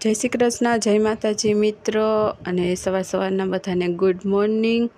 જય શ્રી કૃષ્ણ, જય માતાજી, મિત્રો, અને સવાર સવારના બધાને ગુડ મોર્નિંગ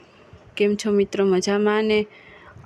કેમ છો મિત્રો? મજામાં ને?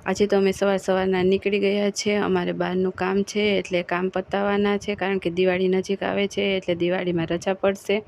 આજે તો અમે સવાર સવારના નીકળી ગયા છે. અમારે બહારનું કામ છે, એટલે કામ પતાવવાના છે, કારણ કે દિવાળી નજીક આવે છે, એટલે દિવાળીમાં રજા પડશે.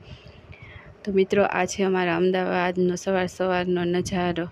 તો મિત્રો, આ છે અમારા અમદાવાદનો સવાર સવારનો નજારો.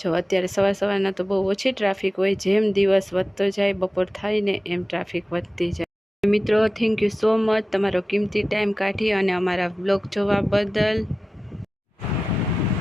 જો અત્યારે સવાર સવારના તો બહુ ઓછી ટ્રાફિક હોય, જેમ દિવસ વધતો જાય, બપોર થાય ને એમ ટ્રાફિક વધતી જાય. મિત્રો થેન્ક યુ સો મચ તમારો કિંમતી ટાઈમ કાઢી અને અમારા બ્લોગ જોવા બદલ.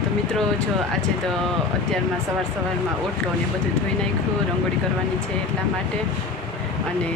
તો મિત્રો, જો આજે તો અત્યારમાં સવાર સવારમાં ઓટલો ને બધું ધોઈ નાખ્યું, રંગોળી કરવાની છે એટલા માટે. અને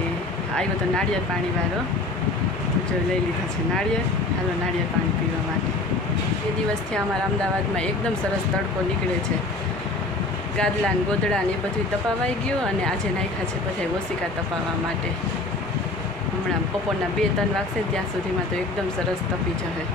આવ્યો તો નાળિયેર પાણીવાળો. જો લઈ લીધા છે નાળિયેર. હાલો નાળિયેર પાણી પીવા માટે. એ દિવસથી અમારા અમદાવાદમાં એકદમ સરસ તડકો નીકળે છે. ગાદલા ને ગોદડા ને બધું તપાવાઈ ગયું અને આજે નાખ્યા છે બધા ઓશિકા તપાવવા માટે. હમણાં બપોરના બે ત્રણ વાગશે ત્યાં સુધીમાં તો એકદમ સરસ તપી જશે.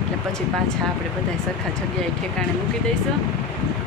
એટલે પછી પાછા આપણે બધા સરખા જગ્યાએ ઠેકાણે મૂકી દઈશું.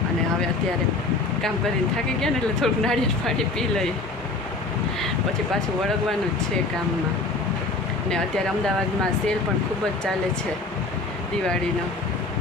અને હવે અત્યારે કામ કરીને થાકી ગયા ને એટલે થોડુંક નાળિયેર પાણી પી લઈએ પછી પાછું વળગવાનું જ છે કામમાં. ને અત્યારે અમદાવાદમાં સેલ પણ ખૂબ જ ચાલે છે. દિવાળીનો.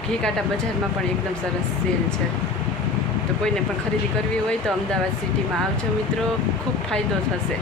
ઘી કાંટા બજારમાં પણ એકદમ સરસ સેલ છે. તો કોઈને પણ ખરીદી કરવી હોય તો અમદાવાદ સિટીમાં આવજો મિત્રો. ખૂબ ફાયદો થશે.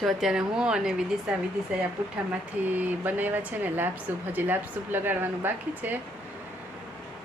જો અત્યારે હું અને વિદિશા વિદિશા આ પુઠ્ઠામાંથી બનાવ્યા છે ને લાભ સૂપ. હજી લાભ સૂપ લગાડવાનું બાકી છે.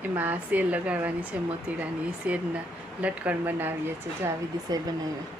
એમાં શેર લગાડવાની છે, મોતીડાની શેરના લટકણ બનાવીએ છીએ. જો આ વિદિશાએ બનાવ્યા.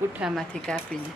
પુઠ્ઠામાંથી કાપીને.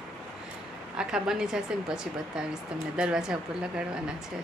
આખા બની જશે ને પછી બતાવીશ તમને. દરવાજા ઉપર લગાડવાના છે.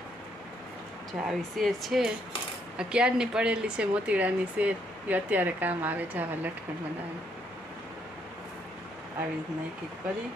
જો આવી શેર છે. આ ક્યારની પડેલી છે? મોતીડાની શેર. એ અત્યારે કામ આવે છે, આવા લટકણ બનાવી આવી રીતના એક એક કરી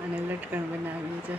અને લટકણ બનાવીએ છે.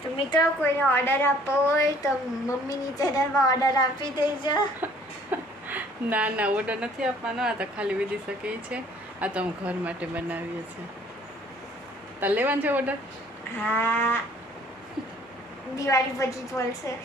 તો મિત્રો કોઈને ઓર્ડર આપવો હોય તો મમ્મીની ચેનલમાં ઓર્ડર આપી દેજો. ના ના ઓર્ડર નથી આપવાનો. આ તો ખાલી વિધી શકે છે. આ તો હું ઘર માટે બનાવીએ છીએ. તાર લેવાનું છે ઓર્ડર હા. દિવાળી પછી જ મળશે.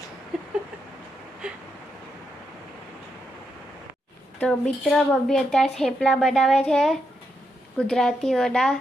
તો મિત્ર મમ્મી અત્યારે થેપલા બનાવે છે. ગુજરાતીઓના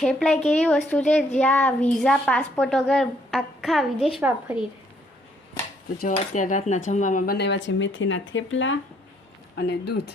થેપલા એક એવી વસ્તુ છે? જ્યાં વિઝા પાસપોર્ટ વગર આખા વિદેશમાં ફરી તો જો અત્યારે રાતના જમવામાં બનાવ્યા છે મેથીના થેપલા અને દૂધ.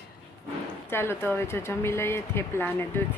ચાલો તો હવે જો જમી લઈએ થેપલા અને દૂધ.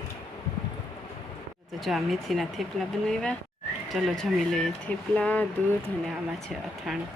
તો જો આ મેથીના થેપલા બનાવ્યા. ચલો જમી લઈએ થેપલા, દૂધ અને આમાં છે અથાણું.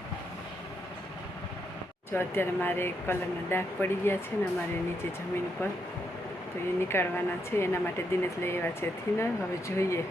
જો અત્યારે મારે કલરના ડાઘ પડી ગયા છે ને, અમારે નીચે જમીન પર તો એ નીકાળવાના છે, એના માટે દિનેશ લઈ આવ્યા છે થિનર. હવે જોઈએ.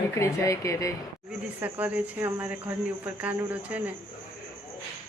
નીકળી જાય કે રે. વિદિશા કરે છે, અમારે ઘરની ઉપર કાનુડો છે ને,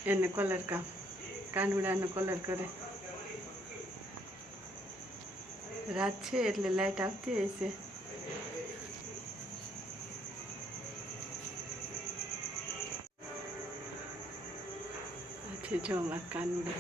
એને કલર કામ. કાનુડાનો કલર કરે. રાત છે એટલે લાઇટ આવતી હશે છે. જો અમારા કાનુડો.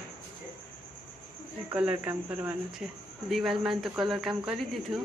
કલર કામ કરવાનું છે. દિવાલમાં તો કલર કામ કરી દીધું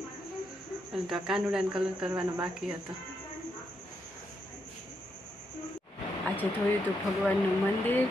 તો આ કાનુડાને કલર કરવાનો બાકી હતો. આજે જોયું હતું ભગવાનનું મંદિર,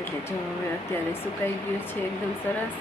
એટલે જો હવે અત્યારે સુકાઈ ગયું છે એકદમ સરસ,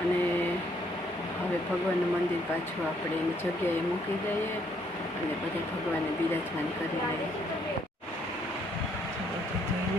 અને હવે ભગવાનનું મંદિર પાછું આપણે એની જગ્યાએ મૂકી દઈએ, અને બધા ભગવાનને બિરાજમાન કરી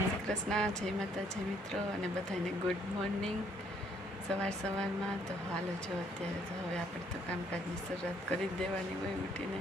શ્રી કૃષ્ણ, જય માતા જય મિત્રો, અને બધાને ગુડ મોર્નિંગ સવાર સવારમાં તો હાલો જો, અત્યારે તો હવે આપણે તો કામકાજની શરૂઆત કરી જ દેવાની હોય ઉઠીને.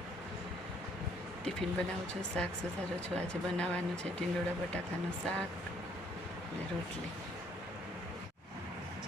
ટિફિન બનાવું છું, શાક સુધારું છું. આજે બનાવવાનું છે ટીંડોળા બટાકાનું શાક અને રોટલી.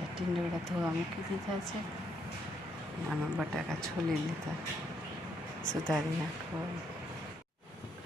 ટીંડોળા ધોવા મૂકી દીધા છે, આમાં બટાકા છોલી લીધા. સુધારી નાખવા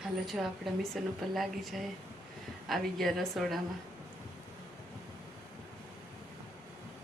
હાલો જો, આપણા મિશન ઉપર લાગી જાય. આવી ગયા રસોડામાં.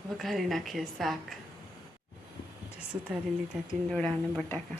વઘારી નાખીએ શાક. સુધારી લીધા ટીંડોળા અને બટાકા.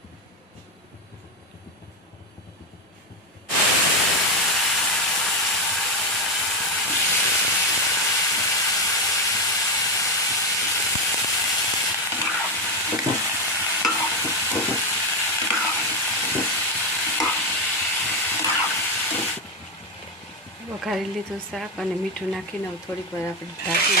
વઘારી લીધું શાક અને મીઠું નાખીને થોડીક વાર આપણે ઢાંકી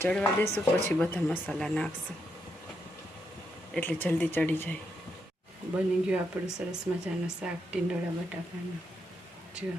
ચડવા દેશું, પછી બધા મસાલા નાખશું. એટલે જલ્દી ચડી જાય. બની ગયું આપણું સરસ મજાનું શાક, ટીંડોળા બટાકાનું. જો.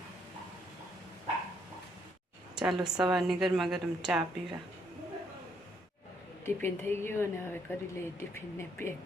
ચાલો સવારની ગરમા ગરમ ચા પીવા. ટિફિન થઈ ગયું અને હવે કરી લઈએ ટિફિનને પેક.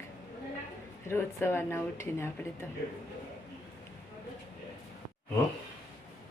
રોજ સવારના ઉઠીને આપણે તો?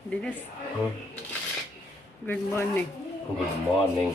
Dinesh. Good morning good morning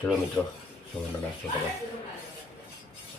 ચલો મિત્રો સવારનો નાસ્તો કરો.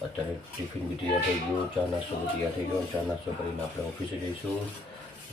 અત્યારે ટિફિન બી તૈયાર થઈ ગયો ચા નાસ્તો બી તૈયાર થઈ ગયો. ચા નાસ્તો કરીને આપણે ઓફિસે જઈશું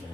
ને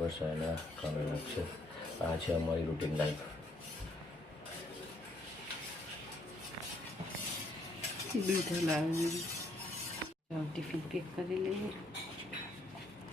વરસાદના કામે છે આ છે અમારી રૂટીન લાઈફ દૂધ લાવી. ટિફિન પેક કરી લઈએ.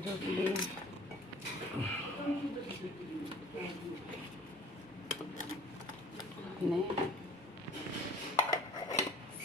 રોટલી ને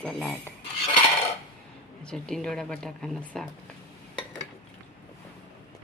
સલાડ. ટીંડોળા બટાકાનું શાક.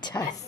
છાસ.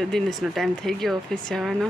જો દિનેશનો ટાઈમ થઈ ગયો ઓફિસ જવાનો.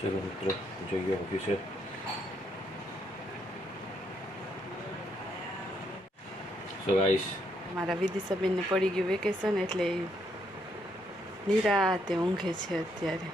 ચલો મિત્રો જોઈએ ઓફિસે સો ગાઈસ મારા વિદિશાબેનને પડી ગયું વેકેશન એટલે નિરાતે ઊંઘે છે અત્યારે.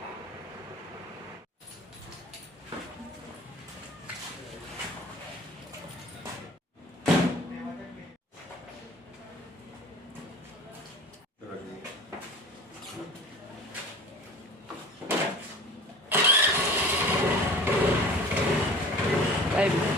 બાય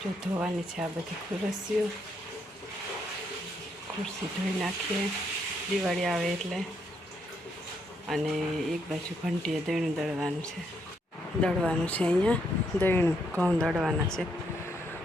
જો ધોવાની છે આ બધી ખુરશીઓ ખુરશી ધોઈ નાખીએ દિવાળી આવે એટલે અને એક બાજુ ઘંટીએ દહીણું દળવાનું છે દળવાનું છે અહીંયા દહીણું ઘઉં દળવાના છે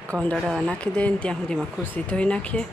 ઘઉં દળવા નાખી દઈએ ત્યાં સુધીમાં ખુરશી ધોઈ નાખીએ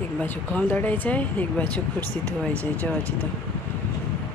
એક બાજુ ઘઉં દળાઈ જાય એક બાજુ ખુરશી ધોવાઈ જાય જો હજી તો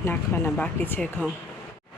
નાખવાના બાકી છે ઘઉં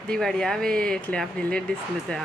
દિવાળી આવે એટલે આપણી લેડીઝને તો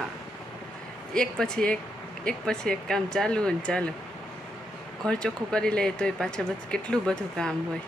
એક પછી એક એક પછી એક કામ ચાલુ અને ચાલુ. ઘર ચોખ્ખું કરી લઈએ તોય પાછળ બધું, કેટલું બધું કામ હોય.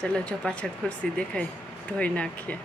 ચલો જો પાછળ ખુરશી દેખાય, ધોઈ નાખીએ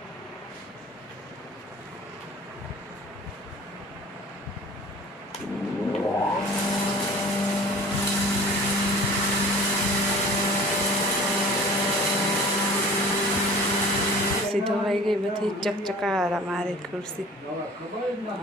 ખુરશી ધોવાઈ ગઈ બધી ચકચકારા મારે ખુરશી.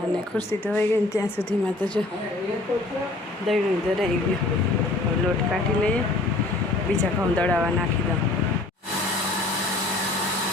અને ખુરશી ધોવાઈ ગઈ ને ત્યાં સુધીમાં તો જો દળનું ધરાઈ ગયું. લોટ કાઢી લઈએ. બીજા ઘઉં દળાવા નાખી દઉં.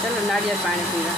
ચલો નાળિયેર પાણી પીવા.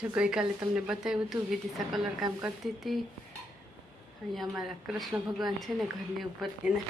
જો ગઈકાલે તમને બતાવ્યું હતું, વિદિશા કલર કામ કરતી હતી. અહીંયા અમારા કૃષ્ણ ભગવાન છે ને, ઘરની ઉપર એને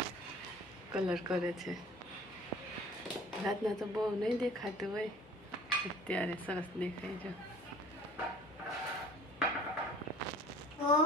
કલર કરે છે. રાતના તો બહુ નહીં દેખાતું હોય. અત્યારે સરસ દેખાય છે. ઓ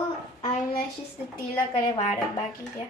આઈલેશીસ તિલક અને વાળ બાકી છે.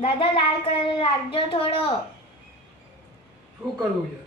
દાદા લાલ કલર રાખજો થોડો. શું કરવું છે?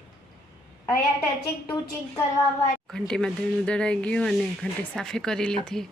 અહીંયા ટચિંગ ટુચિંગ કરવામાં ઘંટીમાં ધીણું દળાઈ ગયું અને ઘંટી સાફે કરી લીધી.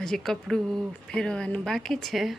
હજી કપડું ફેરવવાનું બાકી છે.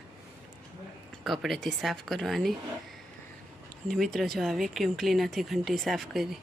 કપડેથી સાફ કરવાની. અને મિત્રો, જો આ વેક્યુમ ક્લીનરથી ઘંટી સાફ કરી.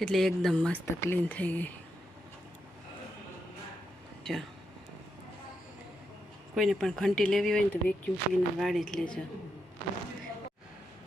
એટલે એકદમ મસ્ત ક્લીન થઈ ગઈ. જો. કોઈને પણ ઘંટી લેવી હોય ને તો વેક્યુમ ક્લીનર વાળી જ લેજો.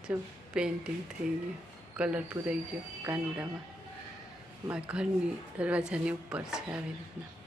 જો પેઇન્ટિંગ થઈ ગયું. કલર પૂરાઈ ગયો કાનુડામાં. મારા ઘરની દરવાજાની ઉપર છે આવી રીતના.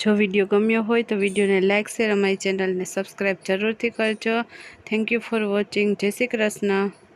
જો વીડિયો ગમ્યો હોય તો વિડીયોને લાઇક શેર અમારી ચેનલને સબસ્ક્રાઈબ જરૂરથી કરજો. થેન્ક યુ ફોર વોચિંગ જય શ્રી કૃષ્ણ.